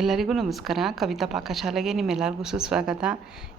ಎಲ್ಲರಿಗೂ ನಮಸ್ಕಾರ. ಕವಿತಾ ಪಾಕಶಾಲೆಗೆ ನಿಮ್ಮೆಲ್ಲರಿಗೂ ಸುಸ್ವಾಗತ.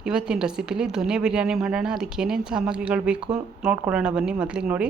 ಇವತ್ತಿನ ರೆಸಿಪಿಲಿ ದೊನೆ ಬಿರಿಯಾನಿ ಮಾಡೋಣ. ಅದಕ್ಕೆ ಏನೇನು ಸಾಮಗ್ರಿಗಳು ಬೇಕು ನೋಡ್ಕೊಳ್ಳೋಣ. ಬನ್ನಿ ಮೊದಲಿಗೆ ನೋಡಿ.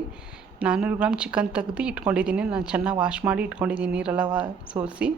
ನಾನ್ನೂರು ಗ್ರಾಮ್ ಚಿಕನ್ ತೆಗೆದು ಇಟ್ಕೊಂಡಿದ್ದೀನಿ. ನಾನು ಚೆನ್ನಾಗಿ ವಾಶ್ ಮಾಡಿ ಇಟ್ಕೊಂಡಿದ್ದೀನಿ ನೀರೆಲ್ಲ ವಾ, ಸೋಸಿ.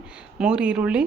ಮೂರು ಈರುಳ್ಳಿ,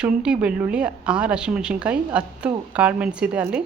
ಶುಂಠಿ, ಬೆಳ್ಳುಳ್ಳಿ, ಆರು ಹಸಿಮೆಣ್ಸಿನ್ಕಾಯಿ, ಹತ್ತು ಕಾಳು ಮೆಣಸಿದೆ ಅಲ್ಲಿ.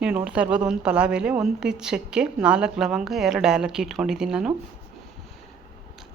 ನೀವು ನೋಡ್ತಾ ಇರ್ಬೋದು ಒಂದು ಪಲಾವ್ ಎಲೆ, ಒಂದು ಪೀಸ್ ಚಕ್ಕೆ, ನಾಲ್ಕು ಲವಂಗ, ಎರಡು ಏಲಕ್ಕಿ ಇಟ್ಕೊಂಡಿದ್ದೀನಿ ನಾನು.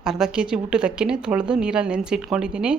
ಅರ್ಧ ಕೆ ಜಿ ಊಟದ ಅಕ್ಕಿನೇ ತೊಳೆದು ನೀರಲ್ಲಿ ನೆನೆಸಿಟ್ಕೊಂಡಿದ್ದೀನಿ.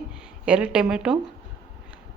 ಎರಡು ಟೊಮೆಟೊ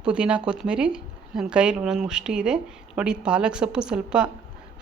ಪುದೀನ ಕೊತ್ತಂಬರಿ ನನ್ನ ಕೈಯಲ್ಲಿ ಒಂದೊಂದು ಮುಷ್ಟಿ ಇದೆ. ನೋಡಿ, ಇದು ಪಾಲಕ್ ಸೊಪ್ಪು ಸ್ವಲ್ಪ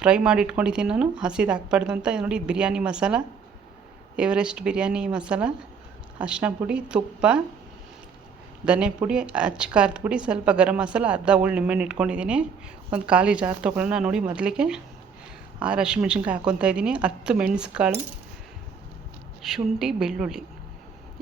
ಫ್ರೈ ಮಾಡಿ ಇಟ್ಕೊಂಡಿದ್ದೀನಿ ನಾನು. ಹಸಿದು ಹಾಕ್ಬಾರ್ದು ಅಂತ. ನೋಡಿ ಇದು ಬಿರಿಯಾನಿ ಮಸಾಲ. ಎವರೆಸ್ಟ್ ಬಿರಿಯಾನಿ ಮಸಾಲ. ಅರ್ಶಿನ ಪುಡಿ, ತುಪ್ಪ, ಧನೆ ಪುಡಿ, ಅಚ್ಚ ಖಾರದ ಪುಡಿ, ಸ್ವಲ್ಪ ಗರಂ ಮಸಾಲ, ಅರ್ಧ ಹೋಳು ನಿಂಬೆಹಣ್ಣು ಇಟ್ಕೊಂಡಿದ್ದೀನಿ. ಒಂದು ಖಾಲಿ ಜಾರ್ ತೊಗೊಳ್ಳೋಣ ನೋಡಿ ಮೊದಲಿಗೆ. ಆರು ಹಸಿಮೆಣ್ಸಿನ್ಕಾಯಿ ಹಾಕ್ಕೊತಾ ಇದ್ದೀನಿ. ಹತ್ತು ಮೆಣಸುಕಾಳು ಶುಂಠಿ, ಬೆಳ್ಳುಳ್ಳಿ.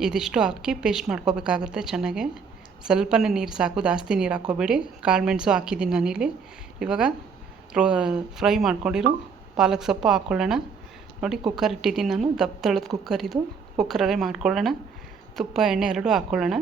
ಇದಿಷ್ಟು ಹಾಕಿ ಪೇಸ್ಟ್ ಮಾಡ್ಕೋಬೇಕಾಗುತ್ತೆ ಚೆನ್ನಾಗೆ. ಸ್ವಲ್ಪನೇ ನೀರು ಸಾಕು, ಜಾಸ್ತಿ ನೀರು ಹಾಕೋಬೇಡಿ ಕಾಳು ಮೆಣಸು ಹಾಕಿದ್ದೀನಿ ನಾನಿಲ್ಲಿ. ಇವಾಗ ರೋ, ಫ್ರೈ ಮಾಡ್ಕೊಂಡಿರೋ. ಪಾಲಕ್ ಸೊಪ್ಪು ಹಾಕ್ಕೊಳ್ಳೋಣ ನೋಡಿ ಕುಕ್ಕರ್ ಇಟ್ಟಿದ್ದೀನಿ ನಾನು. ದಪ್ಪ ತಳದ ಕುಕ್ಕರ್ ಇದು. ಕುಕ್ಕರಲ್ಲೇ ಮಾಡ್ಕೊಳ್ಳೋಣ. ತುಪ್ಪ, ಎಣ್ಣೆ ಎರಡೂ ಹಾಕ್ಕೊಳ್ಳೋಣ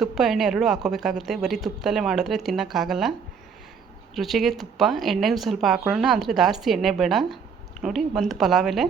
ತುಪ್ಪ, ಎಣ್ಣೆ ಎರಡೂ ಹಾಕ್ಕೋಬೇಕಾಗುತ್ತೆ. ಬರೀ ತುಪ್ಪದಲ್ಲೇ ಮಾಡಿದ್ರೆ ತಿನ್ನೋಕ್ಕಾಗಲ್ಲ. ರುಚಿಗೆ ತುಪ್ಪ, ಎಣ್ಣೆನೂ ಸ್ವಲ್ಪ ಹಾಕ್ಕೊಳ್ಳೋಣ ಅಂದರೆ ಜಾಸ್ತಿ ಎಣ್ಣೆ ಬೇಡ. ನೋಡಿ, ಒಂದು ಪಲಾವ್ ಎಲೆ.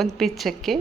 ಒಂದು ಪೀಸ್ ಚಕ್ಕೆ.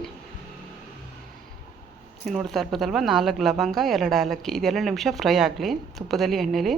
ನೀವು ನೋಡ್ತಾ ಇರ್ಬೋದಲ್ವ? ನಾಲ್ಕು ಲವಂಗ, ಎರಡು ಏಲಕ್ಕಿ. ಇದೆರಡು ನಿಮಿಷ ಫ್ರೈ ಆಗಲಿ. ತುಪ್ಪದಲ್ಲಿ, ಎಣ್ಣೆಲಿ.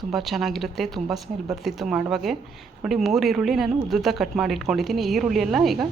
ತುಂಬ ಚೆನ್ನಾಗಿರುತ್ತೆ. ತುಂಬ ಸ್ಮೆಲ್ ಬರ್ತಿತ್ತು ಮಾಡುವಾಗೆ. ನೋಡಿ, ಮೂರು ಈರುಳ್ಳಿ ನಾನು ಉದ್ದುದ್ದ ಕಟ್ ಮಾಡಿ ಇಟ್ಕೊಂಡಿದ್ದೀನಿ. ಈರುಳ್ಳಿ ಎಲ್ಲ ಈಗ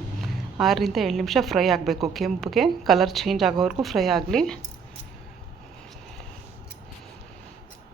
ಆರರಿಂದ ಏಳು ನಿಮಿಷ ಫ್ರೈ ಆಗಬೇಕು. ಕೆಂಪಿಗೆ ಕಲರ್ ಚೇಂಜ್ ಆಗೋವರೆಗೂ ಫ್ರೈ ಆಗಲಿ.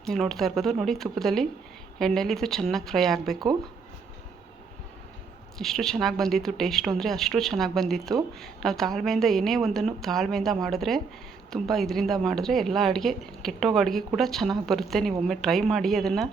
ನೀವು ನೋಡ್ತಾ ಇರ್ಬೋದು. ನೋಡಿ, ತುಪ್ಪದಲ್ಲಿ, ಎಣ್ಣೆಲಿ ಇದು ಚೆನ್ನಾಗಿ ಫ್ರೈ ಆಗಬೇಕು. ಎಷ್ಟು ಚೆನ್ನಾಗಿ ಬಂದಿತ್ತು ಟೇಸ್ಟು ಅಂದರೆ ಅಷ್ಟು ಚೆನ್ನಾಗಿ ಬಂದಿತ್ತು. ನಾವು ತಾಳ್ಮೆಯಿಂದ ಏನೇ ಒಂದನ್ನು ತಾಳ್ಮೆಯಿಂದ ಮಾಡಿದ್ರೆ, ತುಂಬ ಇದರಿಂದ ಮಾಡಿದ್ರೆ ಎಲ್ಲ ಅಡುಗೆ, ಕೆಟ್ಟೋಗೋ ಅಡುಗೆ ಕೂಡ ಚೆನ್ನಾಗಿ ಬರುತ್ತೆ. ನೀವು ಒಮ್ಮೆ ಟ್ರೈ ಮಾಡಿ ಅದನ್ನು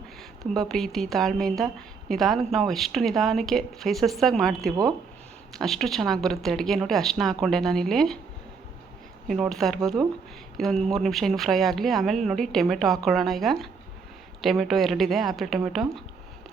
ತುಂಬ ಪ್ರೀತಿ, ತಾಳ್ಮೆಯಿಂದ ನಿಧಾನಕ್ಕೆ ನಾವು ಎಷ್ಟು ನಿಧಾನಕ್ಕೆ ಫೇಸಸ್ಸಾಗಿ ಮಾಡ್ತೀವೋ ಅಷ್ಟು ಚೆನ್ನಾಗಿ ಬರುತ್ತೆ ಅಡುಗೆ. ನೋಡಿ ಅಷ್ಟನ್ನ ಹಾಕ್ಕೊಂಡೆ ನಾನಿಲ್ಲಿ. ನೀವು ನೋಡ್ತಾ ಇರ್ಬೋದು, ಇದೊಂದು ಮೂರು ನಿಮಿಷ ಇನ್ನೂ ಫ್ರೈ ಆಗಲಿ. ಆಮೇಲೆ ನೋಡಿ, ಟೊಮೆಟೊ ಹಾಕ್ಕೊಳ್ಳೋಣ ಈಗ. ಟೊಮೆಟೊ ಎರಡಿದೆ ಆ್ಯಪಲ್ ಟೊಮೆಟೊ.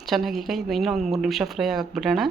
ಚೆನ್ನಾಗಿ ಈಗ ಇದು ಇನ್ನೂ ಒಂದು ಮೂರು ನಿಮಿಷ ಫ್ರೈ ಆಗಿಬಿಡೋಣ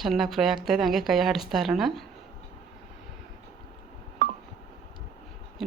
ಚೆನ್ನಾಗಿ ಫ್ರೈ ಆಗ್ತಾಯಿದೆ ಹಂಗೆ ಕೈ ಆಡಿಸ್ತಾ ಇರೋಣ.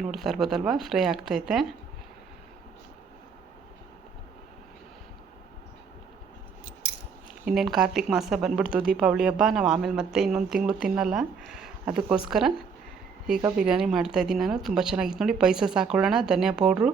ನೋಡ್ತಾ ಇರ್ಬೋದಲ್ವ? ಫ್ರೈ ಆಗ್ತೈತೆ ಇನ್ನೇನು ಕಾರ್ತಿಕ್ ಮಾಸ ಬಂದ್ಬಿಡ್ತು ದೀಪಾವಳಿ ಹಬ್ಬ. ನಾವು ಆಮೇಲೆ ಮತ್ತೆ ಇನ್ನೊಂದು ತಿಂಗಳು ತಿನ್ನಲ್ಲ. ಅದಕ್ಕೋಸ್ಕರ ಈಗ ಬಿರಿಯಾನಿ ಮಾಡ್ತಾಯಿದ್ದೀನಿ ನಾನು. ತುಂಬ ಚೆನ್ನಾಗಿತ್ತು ನೋಡಿ. ಪೈಸಸ್ ಹಾಕ್ಕೊಳ್ಳೋಣ ಧನಿಯಾ ಪೌಡ್ರು.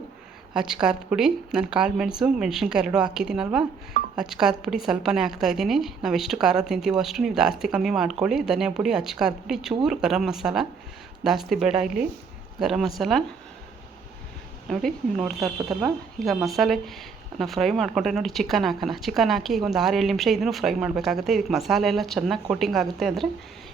ಖಾರದ ಪುಡಿ, ನಾನು ಕಾಳು ಮೆಣಸು, ಮೆಣಸಿನ್ಕಾಯಿ ಎರಡೂ ಹಾಕಿದ್ದೀನಲ್ವ? ಖಾರದ ಪುಡಿ ಸ್ವಲ್ಪನೇ ಹಾಕ್ತಾಯಿದ್ದೀನಿ ನಾವು ಎಷ್ಟು ಖಾರ ತಿಂತೀವೋ ಅಷ್ಟು ನೀವು ಜಾಸ್ತಿ ಕಮ್ಮಿ ಮಾಡ್ಕೊಳ್ಳಿ. ಧನಿಯಾ ಪುಡಿ ಖಾರದ ಪುಡಿ, ಚೂರು ಗರಂ ಮಸಾಲ. ಜಾಸ್ತಿ ಬೇಡ ಇಲ್ಲಿ. ಗರಂ ಮಸಾಲ. ನೋಡಿ, ನೀವು ನೋಡ್ತಾ ಇರ್ಬೋದಲ್ವ? ಈಗ ಮಸಾಲೆ ನಾವು ಫ್ರೈ ಮಾಡಿಕೊಂಡ್ರೆ ನೋಡಿ ಚಿಕನ್ ಹಾಕೋಣ. ಚಿಕನ್ ಹಾಕಿ ಈಗ ಒಂದು ಆರು ಏಳು ನಿಮಿಷ ಇದನ್ನು ಫ್ರೈ ಮಾಡಬೇಕಾಗುತ್ತೆ. ಇದಕ್ಕೆ ಮಸಾಲೆ ಎಲ್ಲ ಚೆನ್ನಾಗಿ ಕೋಟಿಂಗ್ ಆಗುತ್ತೆ ಅಂದರೆ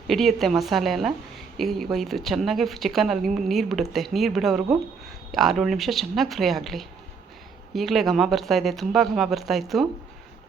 ಹಿಡಿಯುತ್ತೆ ಮಸಾಲೆ ಎಲ್ಲ. ಈಗ ಇದು ಚೆನ್ನಾಗಿ ಚಿಕನಲ್ಲಿ ನಿಮ್ಗೆ ನೀರು ಬಿಡುತ್ತೆ. ನೀರು ಬಿಡೋವರೆಗೂ ಆರೇಳು ನಿಮಿಷ ಚೆನ್ನಾಗಿ ಫ್ರೈ ಆಗಲಿ. ಈಗಲೇ ಘಮ ಬರ್ತಾಯಿದೆ ತುಂಬ ಘಮ ಬರ್ತಾಯಿತ್ತು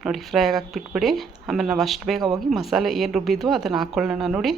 ನೋಡಿ, ಫ್ರೈ ಆಗಿ ಬಿಟ್ಬಿಡಿ ಆಮೇಲೆ ನಾವು ಅಷ್ಟು ಬೇಗ ಹೋಗಿ ಮಸಾಲೆ ಏನು ರುಬ್ಬಿದ್ವು ಅದನ್ನು ಹಾಕ್ಕೊಳ್ಳೋಣ ನೋಡಿ.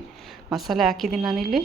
ಮಸಾಲೆ ಹಾಕಿದ್ದೀನಿ ನಾನಿಲ್ಲಿ.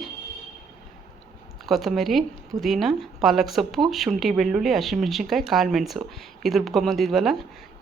ಕೊತ್ತಂಬರಿ, ಪುದೀನ, ಪಾಲಕ್ ಸೊಪ್ಪು, ಶುಂಠಿ, ಬೆಳ್ಳುಳ್ಳಿ, ಹಸಿಮೆಣ್ಸಿನ್ಕಾಯಿ, ಕಾಳು ಮೆಣಸು. ಇದು ರುಬ್ಕೊಂಬಂದಿದ್ವಲ್ಲ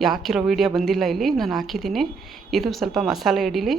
ಯಾಕಿರೋ ವೀಡಿಯೋ ಬಂದಿಲ್ಲ ಇಲ್ಲಿ. ನಾನು ಹಾಕಿದ್ದೀನಿ. ಇದು ಸ್ವಲ್ಪ ಮಸಾಲೆ ಹಿಡೀಲಿ.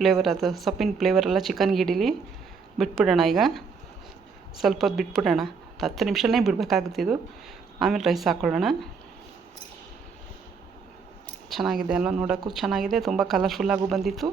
ಫ್ಲೇವರ್ ಅದು, ಸೊಪ್ಪಿನ ಫ್ಲೇವರೆಲ್ಲ ಚಿಕನ್ಗೆ ಹಿಡೀಲಿ ಬಿಟ್ಬಿಡೋಣ ಈಗ. ಸ್ವಲ್ಪ ಹೊತ್ತು ಬಿಟ್ಬಿಡೋಣ. ಹತ್ತು ನಿಮಿಷನೇ ಬಿಡಬೇಕಾಗುತ್ತೆ ಇದು. ಆಮೇಲೆ ರೈಸ್ ಹಾಕ್ಕೊಳ್ಳೋಣ ಚೆನ್ನಾಗಿದೆ ಅಲ್ವ ನೋಡೋಕ್ಕೂ? ಚೆನ್ನಾಗಿದೆ, ತುಂಬ ಕಲರ್ಫುಲ್ಲಾಗೂ ಬಂದಿತ್ತು.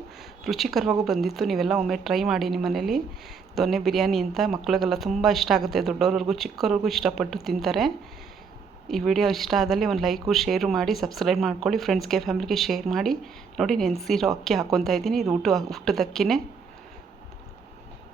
ರುಚಿಕರವಾಗೂ ಬಂದಿತ್ತು. ನೀವೆಲ್ಲ ಒಮ್ಮೆ ಟ್ರೈ ಮಾಡಿ ನಿಮ್ಮ ಮನೇಲಿ. ದೊನ್ನೆ ಬಿರಿಯಾನಿ ಅಂತ ಮಕ್ಕಳಿಗೆಲ್ಲ ತುಂಬ ಇಷ್ಟ ಆಗುತ್ತೆ. ದೊಡ್ಡವ್ರಿಗೂ ಚಿಕ್ಕವ್ರಿಗೂ ಇಷ್ಟಪಟ್ಟು ತಿಂತಾರೆ. ಈ ವಿಡಿಯೋ ಇಷ್ಟ ಆದಲ್ಲಿ ಒಂದು ಲೈಕು, ಶೇರು ಮಾಡಿ, ಸಬ್ಸ್ಕ್ರೈಬ್ ಮಾಡ್ಕೊಳ್ಳಿ. ಫ್ರೆಂಡ್ಸ್ಗೆ, ಫ್ಯಾಮಿಲಿಗೆ ಶೇರ್ ಮಾಡಿ. ನೋಡಿ ನೆನೆಸಿರೋ ಅಕ್ಕಿ ಹಾಕ್ಕೊತಾ ಇದ್ದೀನಿ. ಇದು ಊಟ ಊಟದ ಅಕ್ಕಿನೇ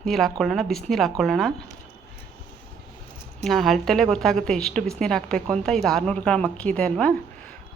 ನೀರು ಹಾಕ್ಕೊಳ್ಳೋಣ ಬಿಸಿನೀರು ಹಾಕ್ಕೊಳ್ಳೋಣ ನಾನು ಅಳ್ತಲೇ ಗೊತ್ತಾಗುತ್ತೆ ಎಷ್ಟು ಬಿಸಿನೀರು ಹಾಕಬೇಕು ಅಂತ. ಇದು ಆರುನೂರು ಗ್ರಾಮ್ ಅಕ್ಕಿ ಇದೆ ಅಲ್ವಾ?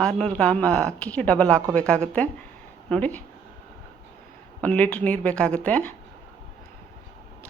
ಆರುನೂರು ಗ್ರಾಮ್ ಅಕ್ಕಿಗೆ ಡಬಲ್ ಹಾಕೋಬೇಕಾಗುತ್ತೆ. ನೋಡಿ, ಒಂದು ಲೀಟ್ರ್ ನೀರು ಬೇಕಾಗುತ್ತೆ.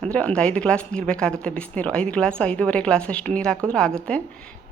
ಅಂದರೆ ಒಂದು ಐದು ಗ್ಲಾಸ್ ನೀರು ಬೇಕಾಗುತ್ತೆ ಬಿಸಿನೀರು. ಐದು ಗ್ಲಾಸ್, ಐದೂವರೆ ಗ್ಲಾಸಷ್ಟು ನೀರು ಹಾಕಿದ್ರೂ ಆಗುತ್ತೆ.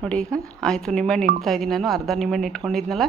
ನೋಡಿ ಈಗ, ಆಯಿತು, ನಿಂಬೆಹಣ್ಣು ಹಿಂಡ್ತಾ ಇದ್ದೀನಿ ನಾನು. ಅರ್ಧ ನಿಂಬೆಹಣ್ಣು ಇಟ್ಕೊಂಡಿದ್ನಲ್ಲ,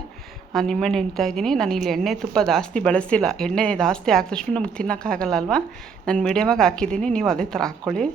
ಆ ನಿಂಬೆಹಣ್ಣು ಹಿಂಡ್ತಾ ಇದ್ದೀನಿ ನಾನು ಇಲ್ಲಿ ಎಣ್ಣೆ ತುಪ್ಪ ಜಾಸ್ತಿ ಬಳಸಿಲ್ಲ. ಎಣ್ಣೆ ಜಾಸ್ತಿ ಹಾಕಿದಷ್ಟು ನಮ್ಗೆ ತಿನ್ನೋಕ್ಕಾಗಲ್ಲ ಅಲ್ವಾ? ನಾನು ಮೀಡಿಯಮಾಗಿ ಹಾಕಿದ್ದೀನಿ ನೀವು ಅದೇ ಥರ ಹಾಕ್ಕೊಳ್ಳಿ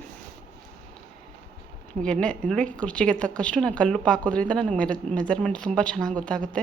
ಎಣ್ಣೆ, ನೋಡಿ ರುಚಿಗೆ ತಕ್ಕಷ್ಟು ನಾನು ಕಲ್ಲುಪ್ಪು ಹಾಕೋದ್ರಿಂದ ನನಗೆ ಮೆರ ಮೆಜರ್ಮೆಂಟ್ ತುಂಬ ಚೆನ್ನಾಗಿ ಗೊತ್ತಾಗುತ್ತೆ.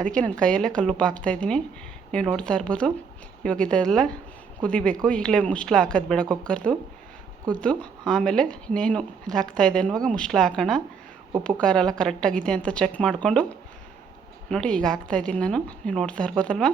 ಅದಕ್ಕೆ ನಾನು ಕೈಯಲ್ಲೇ ಕಲ್ಲುಪ್ಪು ಹಾಕ್ತಾಯಿದ್ದೀನಿ ನೀವು ನೋಡ್ತಾ ಇರ್ಬೋದು. ಇವಾಗ ಇದೆಲ್ಲ ಕುದಿಬೇಕು. ಈಗಲೇ ಮುಚ್ಚಳ ಹಾಕೋದು ಬೇಡ ಕುಕ್ಕರ್ದು. ಕುದ್ದು ಆಮೇಲೆ ಇನ್ನೇನು ಇದಾಗ್ತಾಯಿದೆ ಅನ್ನುವಾಗ ಮುಚ್ಚಳ ಹಾಕೋಣ. ಉಪ್ಪು, ಖಾರ ಎಲ್ಲ ಕರೆಕ್ಟಾಗಿದೆ ಅಂತ ಚೆಕ್ ಮಾಡಿಕೊಂಡು. ನೋಡಿ ಈಗ ಹಾಕ್ತಾಯಿದ್ದೀನಿ ನಾನು. ನೀವು ನೋಡ್ತಾ ಇರ್ಬೋದಲ್ವ?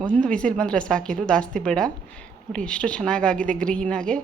ಒಂದು ವಿಸಿಲ್ ಬಂದರೆ ಸಾಕಿದು ಜಾಸ್ತಿ ಬೇಡ. ನೋಡಿ ಎಷ್ಟು ಚೆನ್ನಾಗಾಗಿದೆ ಗ್ರೀನಾಗೆ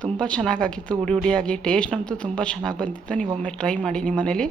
ತುಂಬ ಚೆನ್ನಾಗಾಗಿತ್ತು ಉಡಿ ಉಡಿಯಾಗಿ ಟೇಸ್ಟ್ ಅಂತೂ ತುಂಬ ಚೆನ್ನಾಗಿ ಬಂದಿತ್ತು. ನೀವು ಒಮ್ಮೆ ಟ್ರೈ ಮಾಡಿ ನಿಮ್ಮ ಮನೇಲಿ.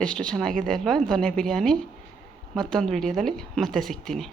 ಎಷ್ಟು ಚೆನ್ನಾಗಿದೆ ಅಲ್ವಾ? ದೊನ್ನೆ ಬಿರಿಯಾನಿ. ಮತ್ತೊಂದು ವಿಡಿಯೋದಲ್ಲಿ ಮತ್ತೆ ಸಿಗ್ತೀನಿ.